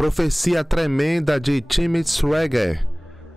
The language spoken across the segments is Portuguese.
Profecia tremenda de Timmy Swagger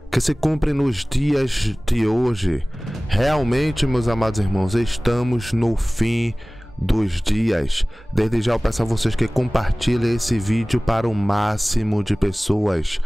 que se cumpre nos dias de hoje. Realmente, meus amados irmãos, estamos no fim dos dias. Desde já eu peço a vocês que compartilhem esse vídeo para o máximo de pessoas,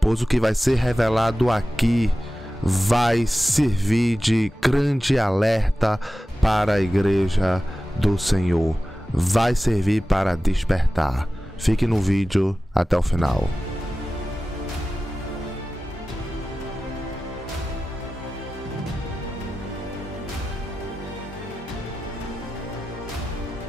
pois o que vai ser revelado aqui vai servir de grande alerta para a igreja do Senhor. Vai servir para despertar. Fique no vídeo até o final.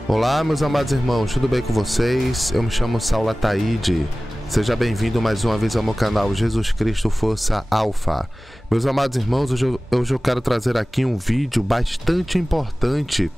Olá, meus amados irmãos, tudo bem com vocês? Eu me chamo Saulo Ataíde. Seja bem-vindo mais uma vez ao meu canal Jesus Cristo Força Alfa. Meus amados irmãos, hoje eu, hoje eu quero trazer aqui um vídeo bastante importante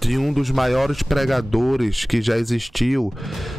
de um dos maiores pregadores que já existiu,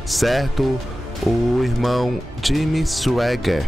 certo? O irmão Jimmy Swagger.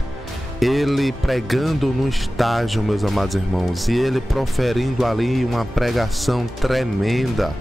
Ele pregando no estágio, meus amados irmãos, e ele proferindo ali uma pregação tremenda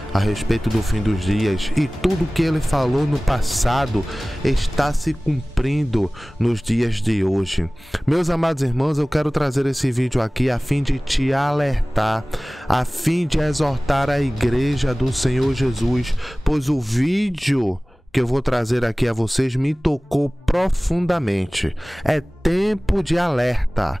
a respeito do fim dos dias e tudo que ele falou no passado está se cumprindo nos dias de hoje. Meus amados irmãos, eu quero trazer esse vídeo aqui a fim de te alertar, a fim de exortar a igreja do Senhor Jesus, pois o vídeo que eu vou trazer aqui a vocês me tocou profundamente. É tempo de alerta,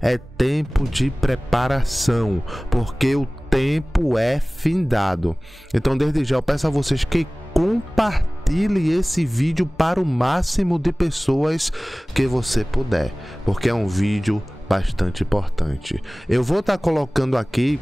é tempo de preparação, porque o tempo é findado. Então, desde já, eu peço a vocês que compartilhe esse vídeo para o máximo de pessoas que você puder, porque é um vídeo bastante importante. Eu vou estar tá colocando aqui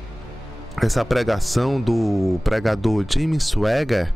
essa pregação do pregador Jimmy Swagger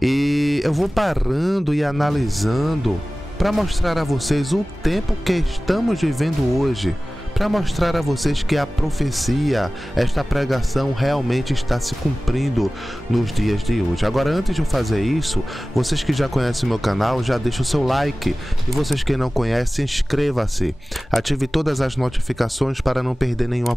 e eu vou parando e analisando para mostrar a vocês o tempo que estamos vivendo hoje para mostrar a vocês que a profecia, esta pregação realmente está se cumprindo nos dias de hoje. Agora, antes de eu fazer isso, vocês que já conhecem o meu canal, já deixa o seu like e vocês que não conhecem, inscreva-se. Ative todas as notificações para não perder nenhuma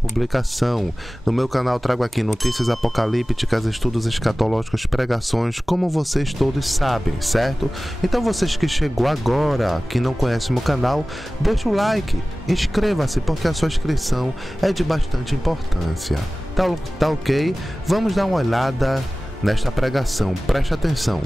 publicação. No meu canal trago aqui notícias apocalípticas, estudos escatológicos, pregações, como vocês todos sabem, certo? Então vocês que chegou agora, que não conhecem o meu canal, deixa o like, inscreva-se porque a sua inscrição é de bastante importância. Tá, tá ok? Vamos dar uma olhada nesta pregação. Preste atenção.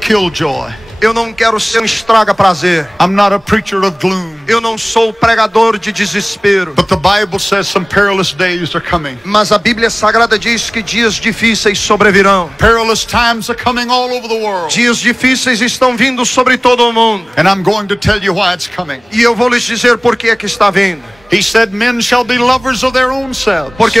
Killjoy. Eu não quero ser um estraga prazer. I'm not a preacher of gloom. Eu não sou pregador de desespero. But the Bible says some perilous days are coming. Mas a Bíblia Sagrada diz que dias difíceis sobrevirão. Perilous times are coming all over the world. Dias difíceis estão vindo sobre todo o mundo. And I'm going to tell you why it's coming. E eu vou lhes dizer por que é que está vindo. He said men shall be lovers of their own selves. Porque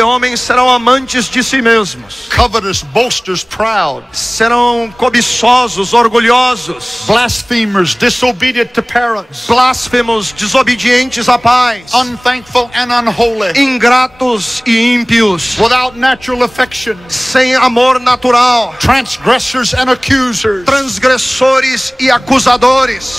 homens serão amantes de si mesmos. Covetous, boasters, proud. Serão cobiçosos, orgulhosos. Blasphemers, disobedient to parents. Blasfemos, desobedientes a pais. Unthankful and unholy. Ingratos e ímpios. Without natural affection. Sem amor natural. Transgressors and accusers. Transgressores e acusadores.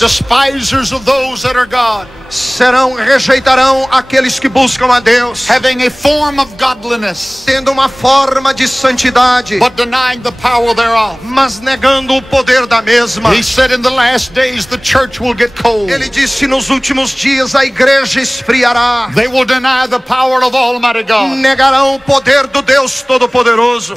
Despisers of those that are God. Serão rejeitarão aqueles que buscam a Deus. Having a form of godliness. Tendo uma forma de santidade. But denying the power thereof. Mas negando o poder da mesma. He said in the last days the church will get cold. Ele disse nos últimos dias a igreja esfriará. They will deny the power of Almighty God. Negarão o poder do Deus todo-poderoso.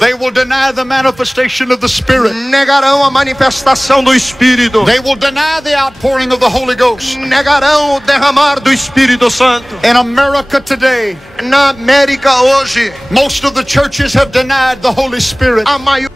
They will deny the manifestation of the Spirit. Negarão a manifestação do Espírito. They will deny the outpouring of the Holy Ghost. Negarão o derramar do Espírito Santo. In America today, na América hoje, most of the churches have denied the Holy Spirit. A maior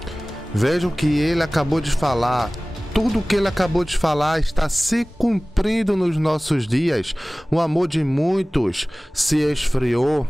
Veja o que ele acabou de falar tudo que ele acabou de falar está se cumprindo nos nossos dias. O amor de muitos se esfriou.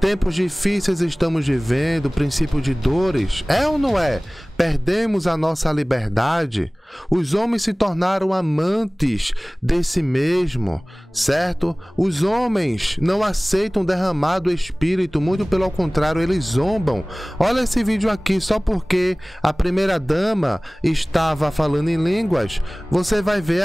Tempos difíceis estamos vivendo, princípio de dores. É ou não é? Perdemos a nossa liberdade. Os homens se tornaram amantes de si mesmo, certo? Os homens não aceitam derramar do espírito, muito pelo contrário, eles zombam. Olha esse vídeo aqui, só porque a primeira dama estava falando em línguas, você vai ver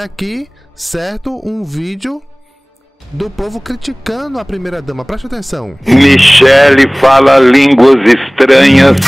aqui, certo? Um vídeo do povo criticando a primeira dama. Preste atenção. Michele fala línguas estranhas.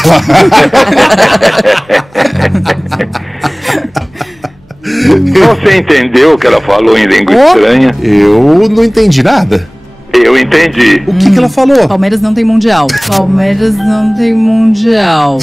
Você entendeu o que ela falou em língua Ó, estranha? Eu não entendi nada. Eu entendi. O que, que ela falou? Palmeiras não tem mundial. Palmeiras não tem mundial.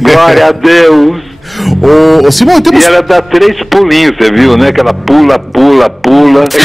Glória a Deus. Ô, ô, Simão, temos. E ela dá três pulinhos, você viu, né? Que ela pula, pula, pula. Que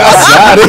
azar, hein?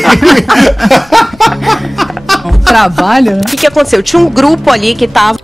Um trabalho, né? O que, que aconteceu? Tinha um grupo ali que tava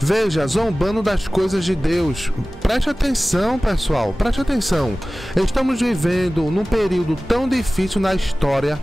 Veja, zombando das coisas de Deus. Preste atenção, pessoal, preste atenção. Estamos vivendo num período tão difícil na história.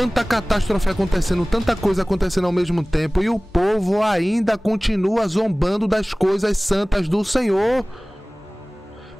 Tanta catástrofe acontecendo, tanta coisa acontecendo ao mesmo tempo, e o povo ainda continua zombando das coisas santas do Senhor.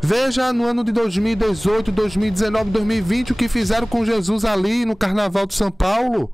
Veja no ano de 2018, 2019, 2020 o que fizeram com Jesus ali no Carnaval de São Paulo.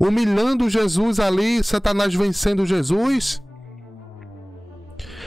Humilhando Jesus ali, Satanás vencendo Jesus.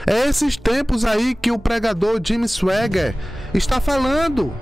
É esses tempos aí que o pregador Jim Swagger está falando.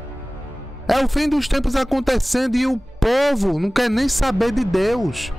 É o fim dos tempos acontecendo e o povo não quer nem saber de Deus.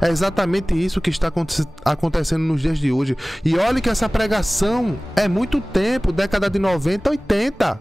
É exatamente isso que está aconte- acontecendo nos dias de hoje. E olhe que essa pregação é muito tempo, década de 90, 80.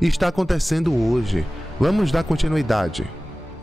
E está acontecendo hoje. Vamos dar continuidade.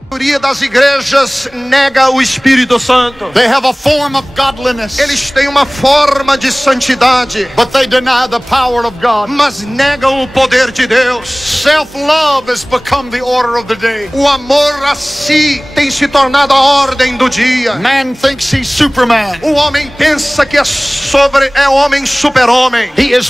A maioria das igrejas nega o Espírito Santo. They have a form of godliness, Eles têm uma forma de santidade, but they deny the power of God. mas negam o poder de Deus. Self-love has become the order of the day. O amor a si tem se tornado a ordem do dia. Man thinks he's Superman. O homem pensa que é sobre é homem super-homem. He is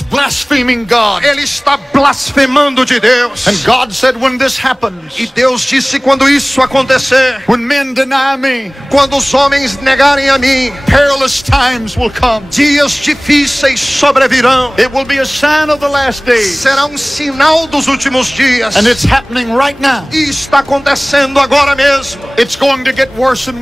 blaspheming God. Ele está blasfemando de Deus. And God said, when this happens, E Deus disse quando isso acontecer, when men deny me, quando os homens negarem a mim, perilous times will come. dias difíceis sobrevirão. It will be a sign of the last days. Será um sinal dos últimos dias. And it's happening right now. E está acontecendo agora mesmo. It's going to get worse and E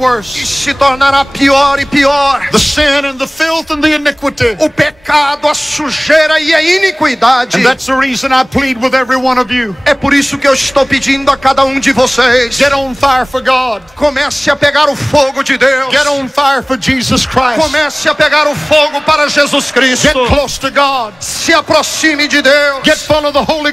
worse. se tornará pior e pior. The sin and the filth and the iniquity. O pecado, a sujeira e a iniquidade. And that's the reason I plead with every one of you. É por isso que eu estou pedindo a cada um de vocês. Get on fire for God. Comece a pegar o fogo de Deus. Get on fire for Jesus Christ. Comece a pegar o fogo para Jesus Get Cristo. close to God. Se aproxime de Deus. Get full of the Holy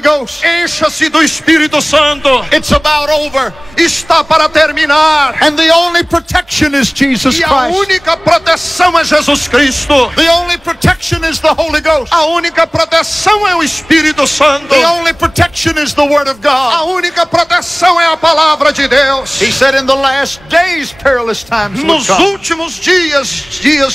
Ghost. Encha-se do Espírito Santo. It's about over. Está para terminar. And the only protection is Jesus E a Christ. única proteção é Jesus Cristo. The only protection is the Holy Ghost. A única proteção é o Espírito Santo. The only protection is the Word of A God. única proteção é a palavra de Deus. He said in the last days perilous times Nos últimos dias, dias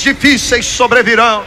difíceis sobrevirão.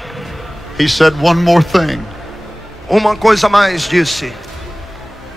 He said one more thing. Uma coisa mais disse: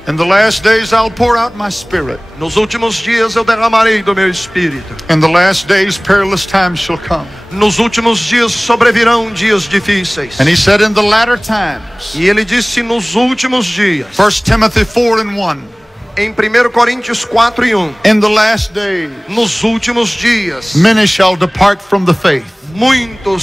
In the last days I'll pour out my spirit. Nos últimos dias eu derramarei do meu espírito. In the last days perilous times shall come. Nos últimos dias sobrevirão dias difíceis. And he said in the latter times. E ele disse nos últimos dias, 1 Timothy 4 and 1. Em 1 Coríntios 4 e 1, In the last days nos últimos dias, many shall depart from the faith, muitos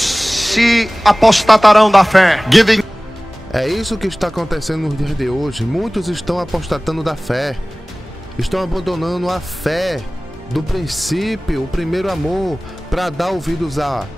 se apostatarão da fé. giving É isso que está acontecendo nos dias de hoje. Muitos estão apostatando da fé. Estão abandonando a fé do princípio, o primeiro amor, para dar ouvidos a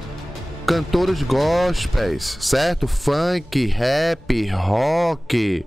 cantores gospels, certo? Funk, rap, rock,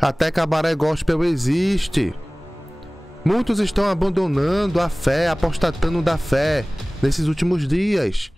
até cabaré gospel existe. Muitos estão abandonando a fé, apostatando da fé nesses últimos dias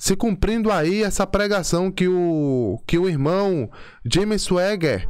se cumprindo aí essa pregação que o que o irmão James Swagger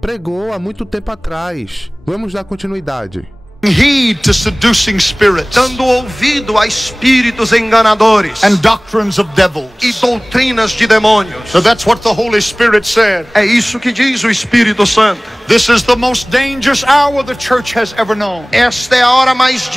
pregou há muito tempo atrás. Vamos dar continuidade. Heed to seducing spirits Dando ouvido a espíritos enganadores and doctrines of devils. e doutrinas de demônios. So that's what the Holy Spirit said. É isso que diz o Espírito Santo. This is the most dangerous hour the church has ever known. Esta é a hora mais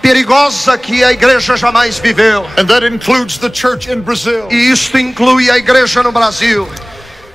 perigosa que a igreja jamais viveu. And that includes the church in Brazil. E isto inclui a igreja no Brasil.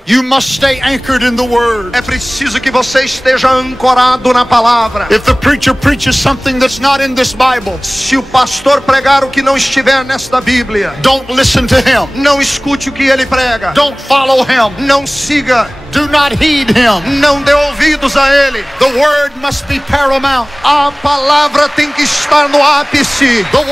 You must stay anchored in the Word. É preciso que você esteja ancorado na palavra. If the preacher preaches something that's not in this Bible, Se o pastor pregar o que não estiver nesta Bíblia, don't listen to him. não escute o que ele prega. Don't follow him. Não siga. Do not heed him. Não dê ouvidos a ele. The word must be paramount. A palavra tem que estar no ápice. The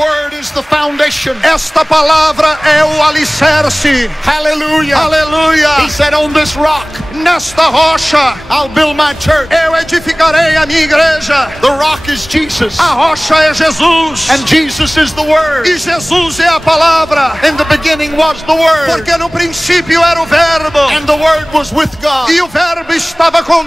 word is the foundation. Esta palavra é o alicerce. Hallelujah. Aleluia. He said, On this rock Nesta rocha I'll build my church. eu edificarei a minha igreja. The rock is Jesus. A rocha é Jesus. And Jesus is the word. E Jesus é a palavra. In the beginning was the word. Porque no princípio era o verbo. And the word was with God. E o verbo estava com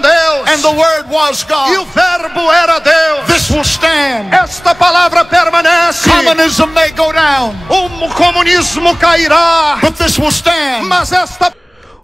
Deus. And the word was E o God. verbo era Deus. This will stand. Esta palavra permanece. Communism may go down, O comunismo cairá. but this will stand. Mas esta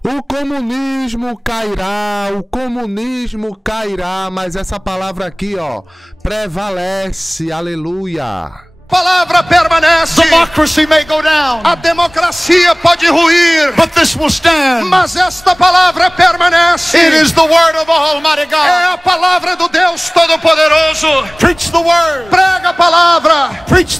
O comunismo cairá, o comunismo cairá, mas essa palavra aqui, ó, prevalece. Aleluia. Palavra permanece. Democracy may go down, A democracia pode ruir. but this will stand. Mas esta palavra permanece. It is the word of Almighty É God. a palavra do Deus Todo-Poderoso. Preach the word. Prega a palavra. Preach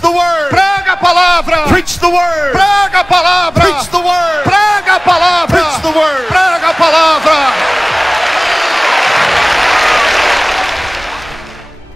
the word. Prega a palavra. Preach the word. Prega a palavra. Preach the word. Prega a palavra. Preach the word. Prega a palavra.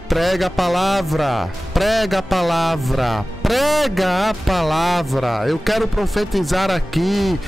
Prega a palavra, prega a palavra, prega a palavra. Eu quero profetizar aqui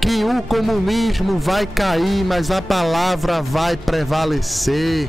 que o comunismo vai cair, mas a palavra vai prevalecer.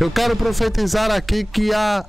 Eu quero profetizar aqui que a,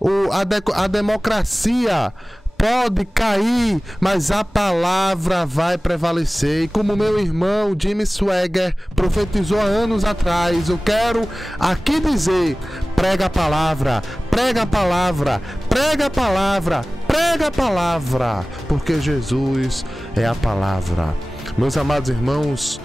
o, a, deco- a democracia pode cair, mas a palavra vai prevalecer. E como meu irmão Jimmy Swagger profetizou há anos atrás, eu quero aqui dizer: prega a palavra, prega a palavra, prega a palavra, prega a palavra, porque Jesus é a palavra. Meus amados irmãos,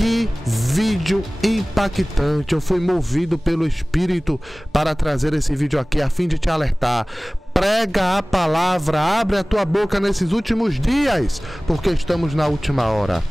que vídeo impactante! Eu fui movido pelo Espírito para trazer esse vídeo aqui a fim de te alertar. Prega a palavra, abre a tua boca nesses últimos dias, porque estamos na última hora.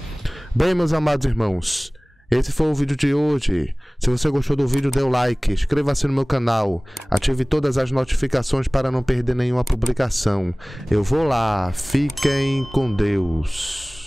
Bem, meus amados irmãos, esse foi o vídeo de hoje. Se você gostou do vídeo, dê o like, inscreva-se no meu canal, ative todas as notificações para não perder nenhuma publicação. Eu vou lá, fiquem com Deus.